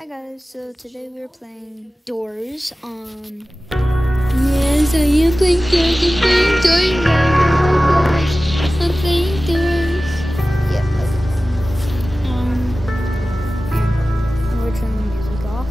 Hi guys, so today we're playing Doors. Um, yes, I am playing Doors. I'm playing Doors now. I'm playing Doors. Yep. Um, yeah. I'm gonna the music off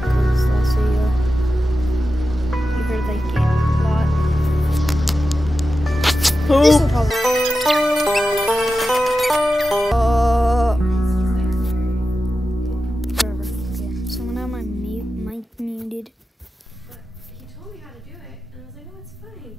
because last video you heard like it a lot. This will probably. On mute, mic muted. But he told me how to do it, and I was like, oh, it's fine.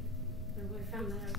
And when I found that, I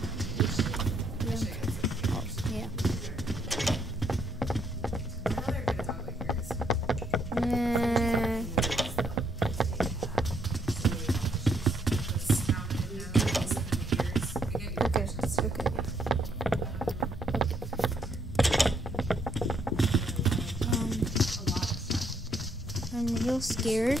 scared.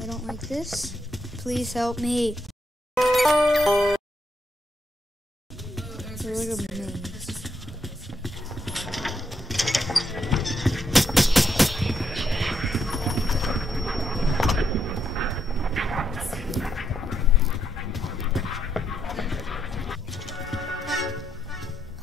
I don't like this. Please help me.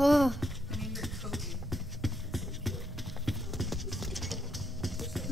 Oh.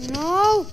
No.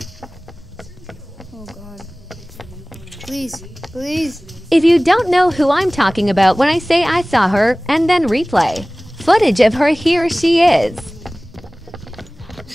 Oh God. Please, please. If you don't know who I'm talking about when I say I saw her and then replay footage of her here she is.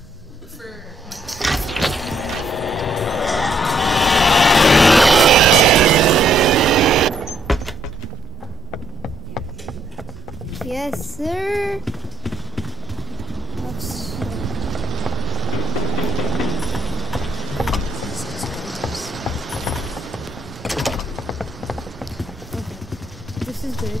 This is good.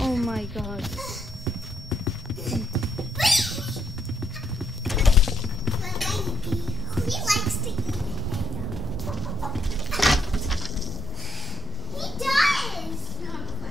Oh my god. He likes to eat He does.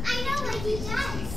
I know what he does.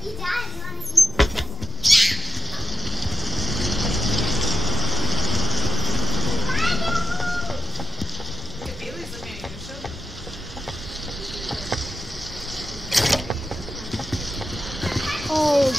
He does want to eat.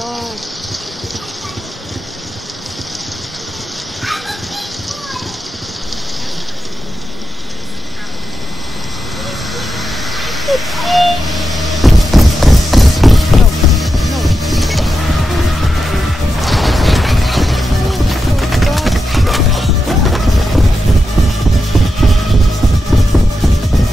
Oh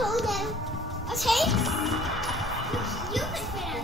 on, it's. Okay? You can.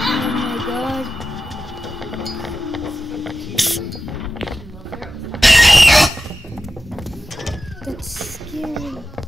Oh my god. That's scary.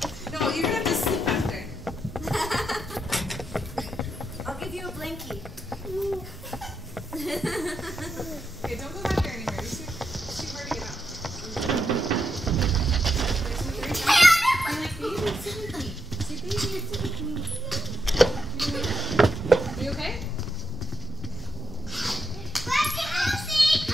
Thank you.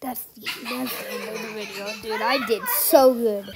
That's the, end of the video. Dude, I did so good.